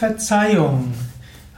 Verzeihung,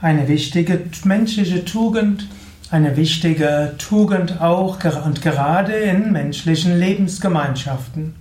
eine wichtige menschliche Tugend, eine wichtige Tugend auch und gerade in menschlichen Lebensgemeinschaften.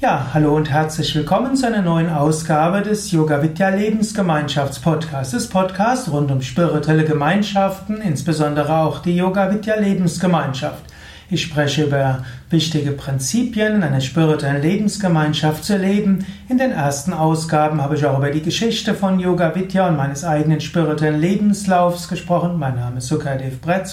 Ja, hallo und herzlich willkommen zu einer neuen Ausgabe des Yoga Vidya Lebensgemeinschafts Podcasts. Das Podcast rund um spirituelle Gemeinschaften, insbesondere auch die Yoga Vidya Lebensgemeinschaft. Ich spreche über wichtige Prinzipien in einer spirituellen Lebensgemeinschaft zu leben. In den ersten Ausgaben habe ich auch über die Geschichte von Yoga Vidya und meines eigenen spirituellen Lebenslaufs gesprochen. Mein Name ist Sukadev Bretz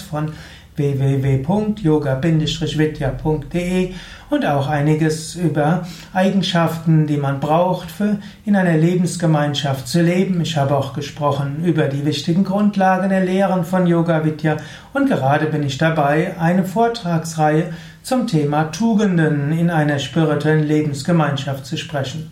von www.yoga-vidya.de und auch einiges über Eigenschaften, die man braucht, für in einer Lebensgemeinschaft zu leben. Ich habe auch gesprochen über die wichtigen Grundlagen der Lehren von Yoga Vidya und gerade bin ich dabei, eine Vortragsreihe zum Thema Tugenden in einer spirituellen Lebensgemeinschaft zu sprechen.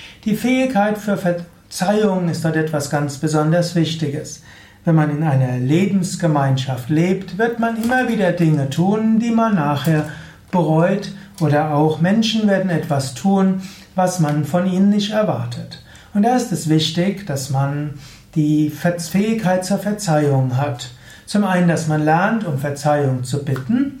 Die Fähigkeit für Verzeihung ist dort etwas ganz besonders Wichtiges. Wenn man in einer Lebensgemeinschaft lebt, wird man immer wieder Dinge tun, die man nachher bereut oder auch Menschen werden etwas tun, was man von ihnen nicht erwartet. Und da ist es wichtig, dass man die Fähigkeit zur Verzeihung hat. Zum einen, dass man lernt, um Verzeihung zu bitten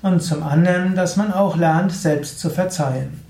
und zum anderen, dass man auch lernt, selbst zu verzeihen.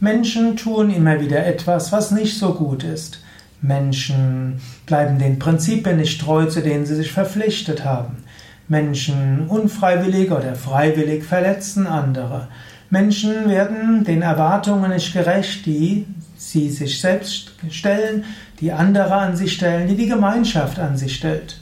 Menschen tun immer wieder etwas, was nicht so gut ist. Menschen bleiben den Prinzipien nicht treu, zu denen sie sich verpflichtet haben. Menschen unfreiwillig oder freiwillig verletzen andere. Menschen werden den Erwartungen nicht gerecht, die sie sich selbst stellen, die andere an sich stellen, die die Gemeinschaft an sich stellt.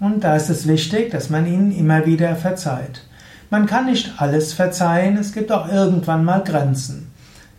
Und da ist es wichtig, dass man ihnen immer wieder verzeiht. Man kann nicht alles verzeihen, es gibt auch irgendwann mal Grenzen.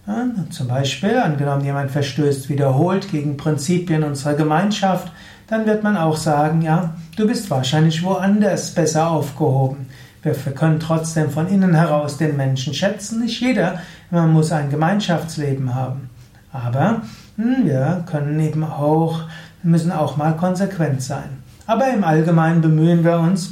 Ja, zum Beispiel, angenommen jemand verstößt wiederholt gegen Prinzipien unserer Gemeinschaft, dann wird man auch sagen, ja, du bist wahrscheinlich woanders besser aufgehoben. Wir können trotzdem von innen heraus den Menschen schätzen. Nicht jeder, man muss ein Gemeinschaftsleben haben. Aber hm, wir können eben auch, müssen auch mal konsequent sein. Aber im Allgemeinen bemühen wir uns,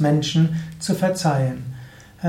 Menschen zu verzeihen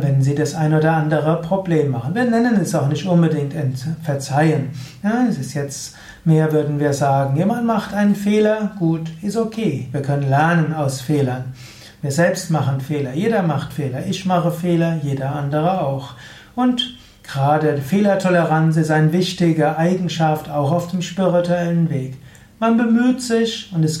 wenn sie das ein oder andere Problem machen. Wir nennen es auch nicht unbedingt Verzeihen. Ja, es ist jetzt mehr, würden wir sagen, jemand macht einen Fehler, gut, ist okay. Wir können lernen aus Fehlern. Wir selbst machen Fehler, jeder macht Fehler. Ich mache Fehler, jeder andere auch. Und gerade Fehlertoleranz ist eine wichtige Eigenschaft auch auf dem spirituellen Weg. Man bemüht sich und es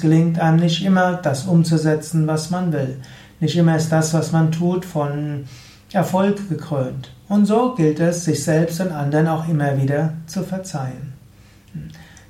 gelingt einem nicht immer, das umzusetzen, was man will. Nicht immer ist das, was man tut, von Erfolg gekrönt. Und so gilt es, sich selbst und anderen auch immer wieder zu verzeihen.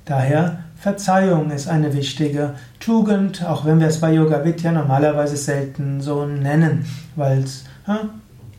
Daher, Verzeihung ist eine wichtige Tugend, auch wenn wir es bei Yoga Vidya normalerweise selten so nennen, weil es ja,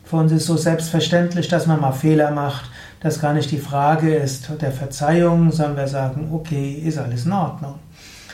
für uns ist so selbstverständlich, dass man mal Fehler macht, dass gar nicht die Frage ist der Verzeihung, sondern wir sagen, okay, ist alles in Ordnung.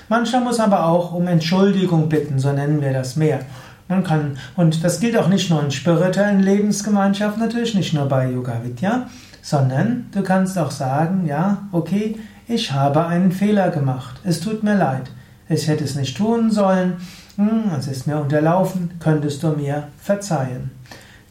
Manchmal muss aber auch um Entschuldigung bitten, so nennen wir das mehr. Man kann, und das gilt auch nicht nur in spirituellen Lebensgemeinschaften, natürlich nicht nur bei Yoga Vidya, sondern du kannst auch sagen, ja, okay, ich habe einen Fehler gemacht, es tut mir leid, ich hätte es nicht tun sollen, hm, es ist mir unterlaufen, könntest du mir verzeihen.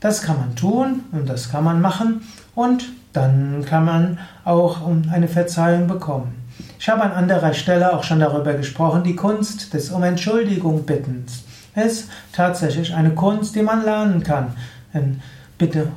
Das kann man tun und das kann man machen. Und dann kann man auch eine Verzeihung bekommen. Ich habe an anderer Stelle auch schon darüber gesprochen, die Kunst des Um Entschuldigung bittens ist tatsächlich eine Kunst, die man lernen kann. Denn bitte,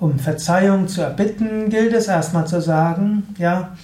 um Verzeihung zu erbitten, gilt es erstmal zu sagen, ja,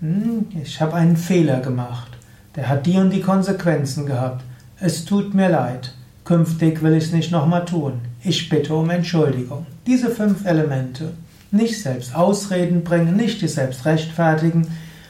hm, ich habe einen Fehler gemacht. Der hat die und die Konsequenzen gehabt. Es tut mir leid. Künftig will ich es nicht nochmal tun. Ich bitte um Entschuldigung. Diese fünf Elemente. Nicht selbst Ausreden bringen, nicht die selbst rechtfertigen,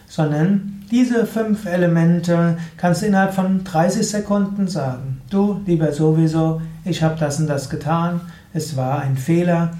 sondern diese fünf Elemente kannst du innerhalb von 30 Sekunden sagen. Du, lieber sowieso, ich habe das und das getan, es war ein Fehler,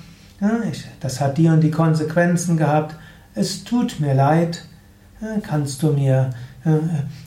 das hat die und die Konsequenzen gehabt, es tut mir leid, kannst du mir, äh,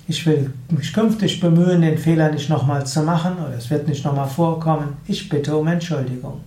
ich will mich künftig bemühen, den Fehler nicht nochmal zu machen oder es wird nicht nochmal vorkommen, ich bitte um Entschuldigung.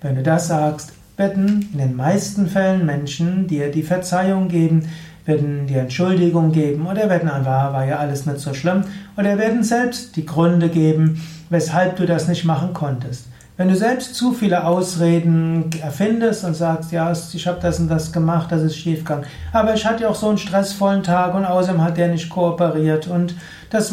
Wenn du das sagst, werden in den meisten Fällen Menschen dir die Verzeihung geben, werden die Entschuldigung geben oder werden einfach, war ja alles nicht so schlimm, oder werden selbst die Gründe geben, weshalb du das nicht machen konntest. Wenn du selbst zu viele Ausreden erfindest und sagst, ja, ich habe das und das gemacht, das ist schiefgegangen, aber ich hatte auch so einen stressvollen Tag und außerdem hat der nicht kooperiert und das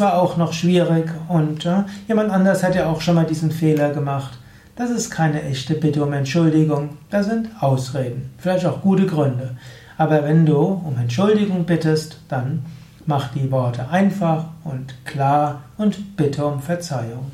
war auch noch schwierig und äh, jemand anders hätte auch schon mal diesen Fehler gemacht. Das ist keine echte Bitte um Entschuldigung, das sind Ausreden, vielleicht auch gute Gründe. Aber wenn du um Entschuldigung bittest, dann mach die Worte einfach und klar und bitte um Verzeihung.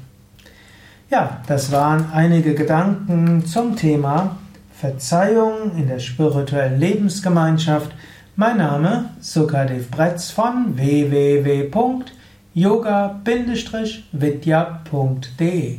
Ja, das waren einige Gedanken zum Thema Verzeihung in der spirituellen Lebensgemeinschaft. Mein Name Sukadev Bretz von www.yoga-vidya.de